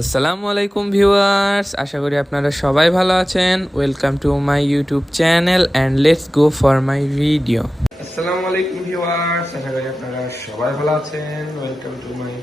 আসসালামু আলাইকুম ভিউয়ার্স, আশা করি আপনারা সবাই ভালো আছেন। Welcome to my YouTube channel and let's go for my video আসসালামু আলাইকুম ভিউয়ার্স, আশা করি আপনারা সবাই ভালো আছেন। Welcome to my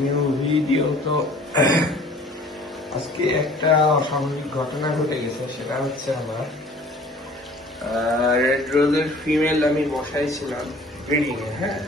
new video তো, আজকে একটা অস্বাভাবিক ঘটনা ঘটে গেছে, সেটা হচ্ছে আমার রেড রোজের ফিমেল আমি বসাইছিলাম ব্রিডিং এ হ্যাঁ?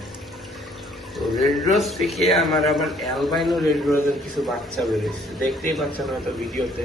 রেড থেকে আমার আবার অ্যালবাইনো রেড রোজের কিছু বাচ্চা বেরিয়েছে দেখতেই পাচ্ছেন হয়তো ভিডিওতে।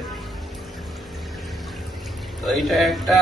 তো এটা একটা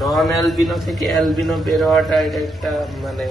নন অ্যালবিনো থেকে অ্যালবিনো বের হওয়াটা এটা একটা মানে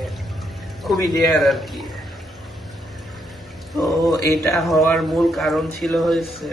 খুবই রেয়ার আর কি। তো এটা হওয়ার মূল কারণ ছিল হয়েছে,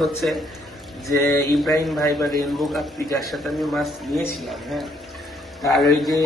হচ্ছে যে ইব্রাহিম ভাই বা রেনবো কাপ্পি যার সাথে আমি মাছ নিয়েছিলাম হ্যাঁ? তার ওই যে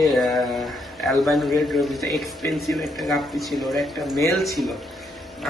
অ্যালবাইন রেড রবিতে এক্সপেন্সিভ একটা গাপ্পি ছিল, ওর একটা মেল ছিল,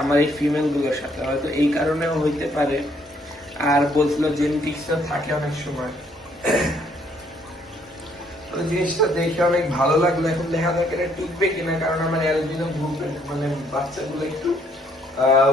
আমার এই ফিমেলগুলোর সাথে। হয়তো এই কারণেও হইতে পারে। আর বলছিল জেনেটিক্সটা থাকে অনেক সময়। ওই জিনিসটা দেখে অনেক ভালো লাগল। এখন দেখা যাক এটা টিকবে কিনা, কারণ আমার অ্যালবিনো গ্রুপের মানে বাচ্চাগুলো একটু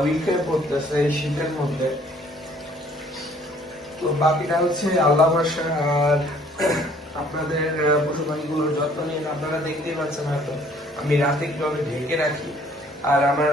উইক হয়ে পড়তেছে এই শীতের মধ্যে। তো বাকিটা হচ্ছে আল্লাহ আর আপনাদের পশু পাখিগুলোর যত্ন নিন আপনারা দেখতেই পাচ্ছেন হয়তো। আমি রাতে কীভাবে ঢেকে রাখি। আর আমার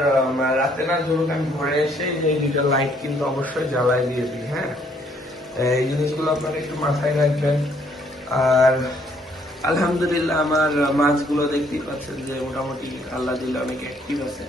রাতে না ধরুন আমি ঘরে এসে যে দুটো লাইট কিন্তু অবশ্যই জ্বালাই দিয়ে দিই হ্যাঁ? এই জিনিসগুলো আপনারা একটু মাথায় রাখবেন। আর আলহামদুলিল্লাহ আমার মাছগুলো দেখতেই পাচ্ছেন যে মোটামুটি আল্লাহ দিলে অনেক অ্যাক্টিভ আছে।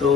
তো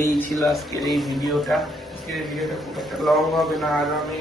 এই ছিল আজকের এই ভিডিওটা আজকের এই ভিডিওটা খুব একটা লং হবে না। আর আমি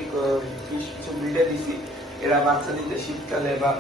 বেশ কিছু ভিডিও দিছি। এরা বাচ্চা দিতে শীতকালে বা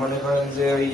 মনে করেন যে ওই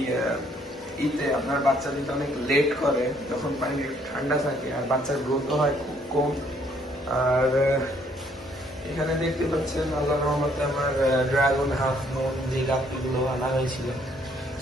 ইতে আপনার বাচ্চা দিতে অনেক লেট করে, যখন পানি ঠান্ডা থাকে আর বাচ্চার গ্রোথও হয় খুব কম। আর এখানে দেখতে পাচ্ছেন আল্লাহ রহমতে আমার ড্রাগন হাফ মোন যে গাছগুলো আনা হয়েছিল,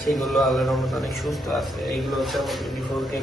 সেগুলো আল্লাহ রহমতে অনেক সুস্থ আছে। এইগুলো হচ্ছে আমাদের ডিফল্টে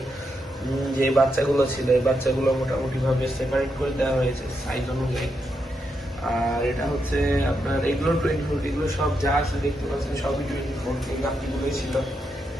যে বাচ্চাগুলো ছিল, এই বাচ্চাগুলো মোটামুটিভাবে সেপারেট করে দেওয়া হয়েছে সাইজ অনুযায়ী। আর এটা হচ্ছে আপনার এগুলো টোয়েন্টি ফোর এগুলো সব যা আছে দেখতে পাচ্ছেন, সবই টোয়েন্টি ফোর এই গাছগুলোই ছিল।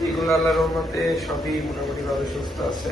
এগুলো আল্লাহ রহমতে সবই মোটামুটি ভাবে সুস্থ আছে।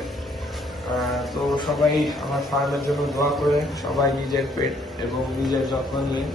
তো সবাই আমার ফার্মের জন্য দোয়া করে সবাই নিজের পেট এবং নিজের যত্ন নিন।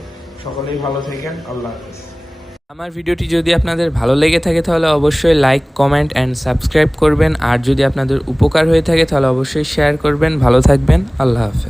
সকলেই ভালো থাকেন, আল্লাহ হাফিজ। আমার ভিডিওটি যদি আপনাদের ভালো লেগে থাকে, তাহলে অবশ্যই লাইক কমেন্ট অ্যান্ড সাবস্ক্রাইব করবেন। আর যদি আপনাদের উপকার হয়ে থাকে, তাহলে অবশ্যই শেয়ার করবেন। ভালো থাকবেন, আল্লাহ হাফেজ।